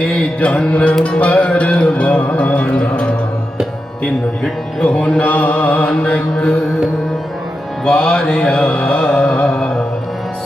ਤੇ ਜਨ ਪਰਵਾਨਾ ਤਿਨ ਵਿਟੋ ਨਾਨਕ ਵਾਰਿਆ।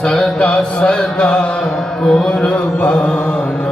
ਸਦਾ ਸਦਾ ਕੁਰਬਾਨ।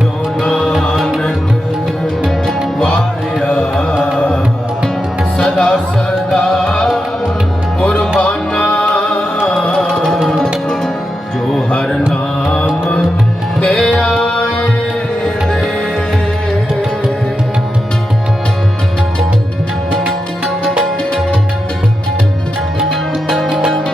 no, no.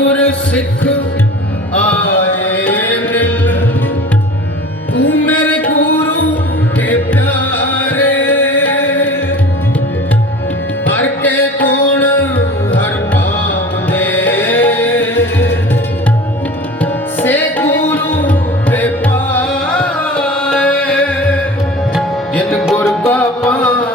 ਗੁਰ ਸਿੱਖ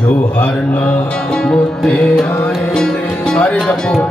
ਜੋ ਹਰ ਨਾਮ ਉਤੇ ਆਏ ਨੇ, ਸਾਰੇ ਜਪੋ।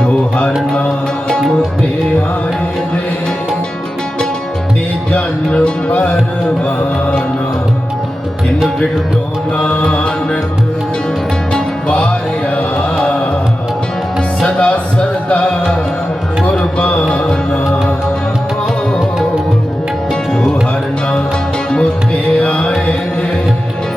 ਜੋ ਹਰ ਨਾਮ ਉਤੇ ਆਏ ਨੇ, ਤੇ ਜਨ ਪਰਵਾਨਾ ਇਨ ਵਿਟੋ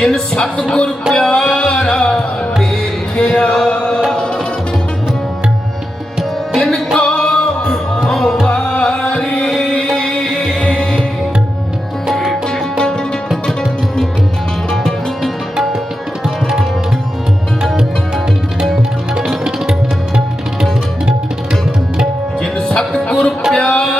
ਜਿਨ ਸਤਗੁਰ ਪਿਆਰਾ ਦੇਖਿਆ।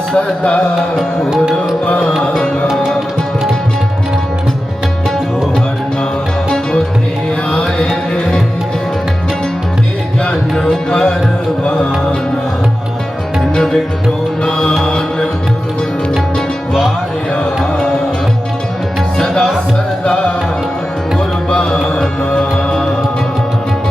ਸਦਾ ਕੁਰਬਾਨਾ।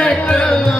Eterna.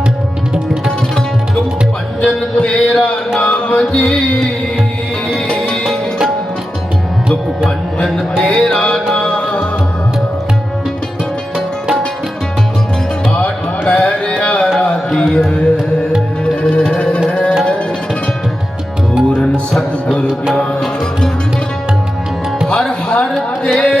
Yeah.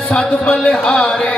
ਸਦ ਬਲਿਹਾਰੇ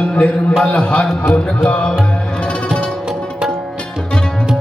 ਨਿਰਮਲ ਹਰ ਗੁਣ ਗਾਵੇ।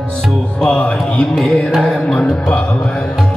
ਸੋ ਭਾਈ ਮੇਰੇ ਮਨ ਭਾਵੇ।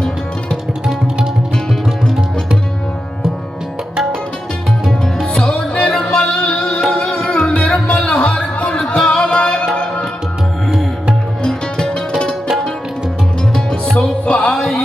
白。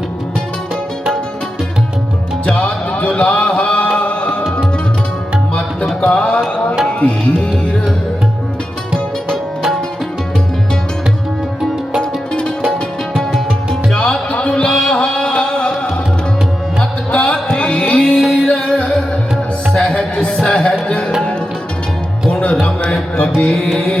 Amen.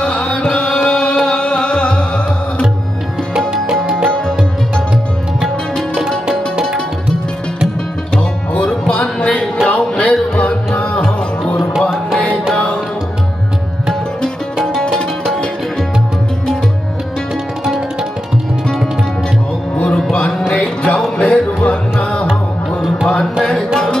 कुर्बाने जाओ मेहरबाना हो कुर्बाने जाओ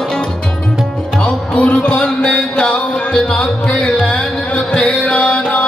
हो कुर्बाने जाओ तिना के लैन तेरा ना